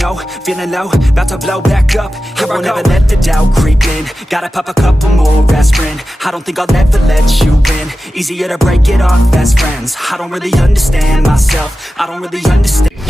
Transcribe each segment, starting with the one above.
Know, feeling low, about to blow back up. Here I won't ever let the doubt creep in. Gotta pop a couple more aspirin. I don't think I'll ever let you in Easier to break it off best friends. I don't really understand myself. I don't really understand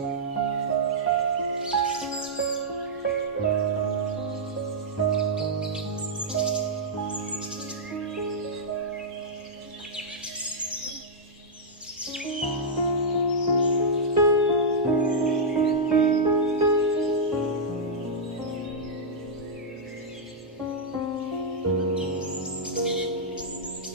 cold 心